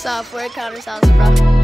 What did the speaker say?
Software counter sauce, bro.